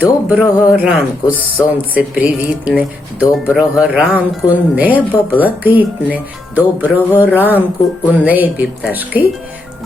Доброго ранку, сонце привітне, доброго ранку, небо блакитне, доброго ранку у небі пташки,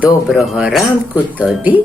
доброго ранку тобі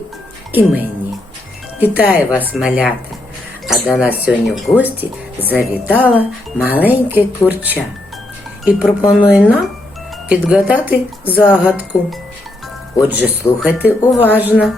і мені. Вітаю вас, малята! А до нас сьогодні в гості завітала маленьке курча і пропонує нам підгадати загадку. Отже, слухайте уважно.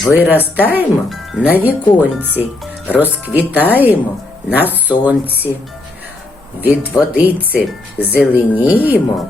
Виростаємо на віконці, розквітаємо на сонці. Від водиці зеленіємо,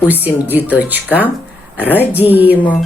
усім діточкам радіємо.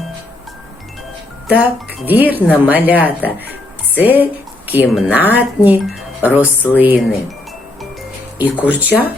Так, вірно, малята, це кімнатні рослини. І курча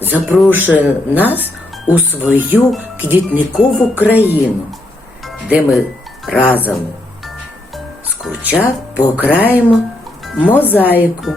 запрошує нас у свою квітникову країну, де ми разом курчат покраємо мозаїку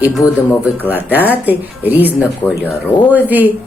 і будемо викладати різнокольорові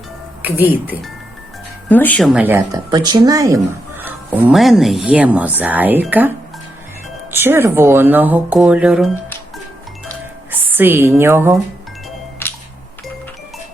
квіти. Ну що, малята, починаємо. У мене є мозаїка червоного кольору, синього,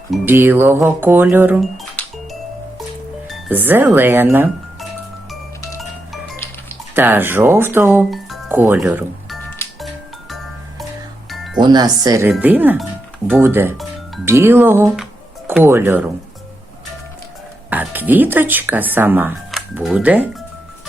білого кольору, зелена та жовтого кольору. У нас середина буде білого кольору, а квіточка сама буде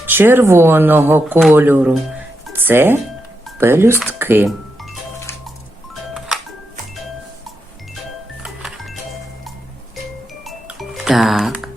червоного кольору. Це пелюстки. Так,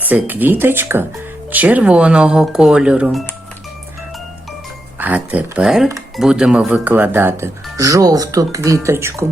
це квіточка червоного кольору. А тепер будемо викладати жовту квіточку.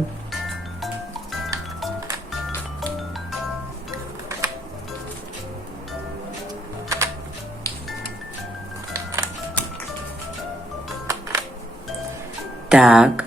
Так.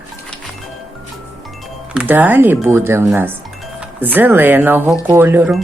Далі буде в нас зеленого кольору.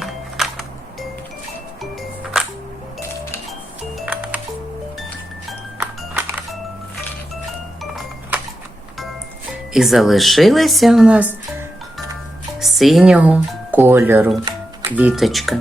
І залишилася у нас синього кольору квіточка.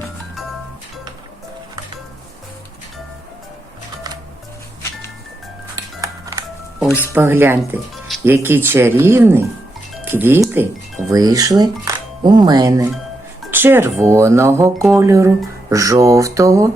Ось погляньте, які чарівні квіти вийшли у мене. Червоного кольору, жовтого,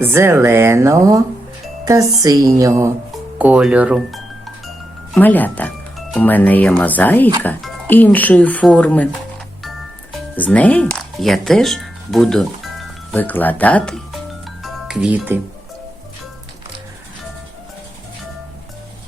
зеленого та синього кольору. Малята, у мене є мозаїка іншої форми. З неї я теж буду викладати квіти.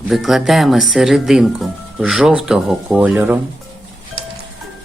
Викладаємо серединку жовтого кольору,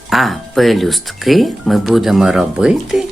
а пелюстки ми будемо робити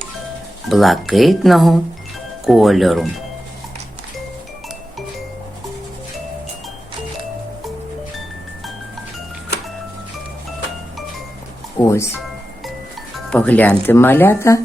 блакитного кольору. Ось. Погляньте, малята,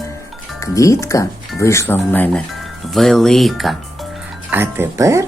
квітка вийшла в мене велика. А тепер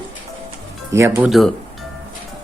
я буду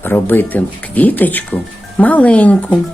робити квіточку маленьку.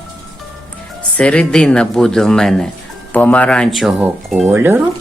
Середина буде в мене помаранчевого кольору,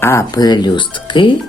а пелюстки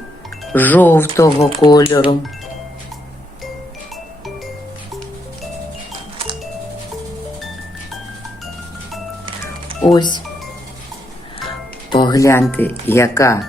жовтого кольору. Ось. Погляньте, яка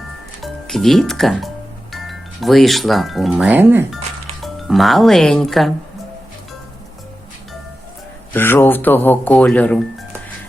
квітка вийшла у мене маленька, жовтого кольору,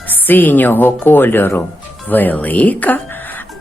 синього кольору велика,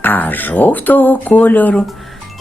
а жовтого кольору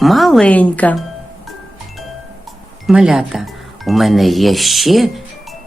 маленька. Малята, у мене є ще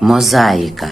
мозаїка.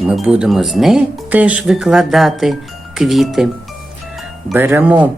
Ми будемо з неї теж викладати квіти. Беремо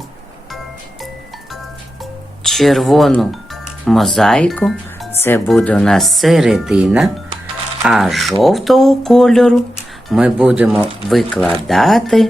червону мозаїку, це буде у нас середина, а жовтого кольору ми будемо викладати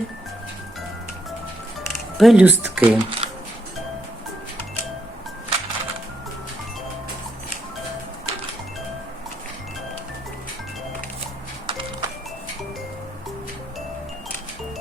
пелюстки.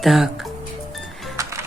Так.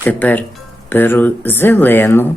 Тепер беру зелену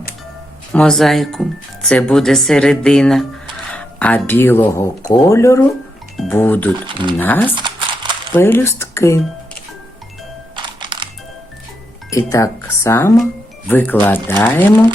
мозаїку, це буде середина, а білого кольору будуть у нас пелюстки. І так само викладаємо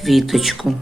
квіточку.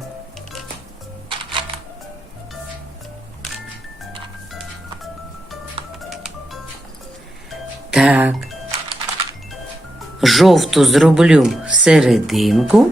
Так. Жовту зроблю серединку,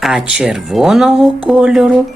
а червоного кольору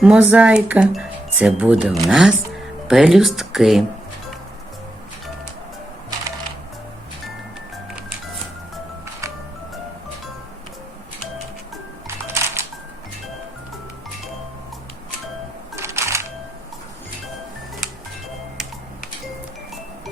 мозаїка це буде у нас пелюстки.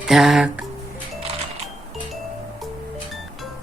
Так.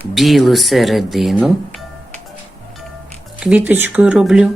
Білу середину квіточкою роблю,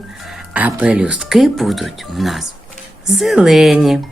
а пелюстки будуть у нас зелені.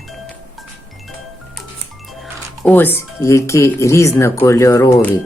Ось які різнокольорові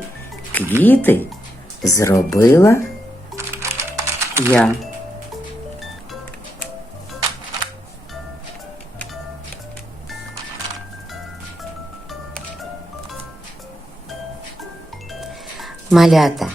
квіти зробила я. Малята,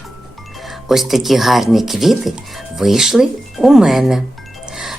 ось такі гарні квіти вийшли у мене.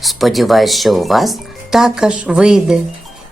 Сподіваюсь, що у вас також вийде.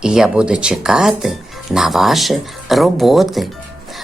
І я буду чекати на ваші роботи.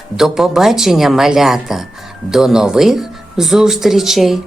До побачення, малята, до нових зустрічей!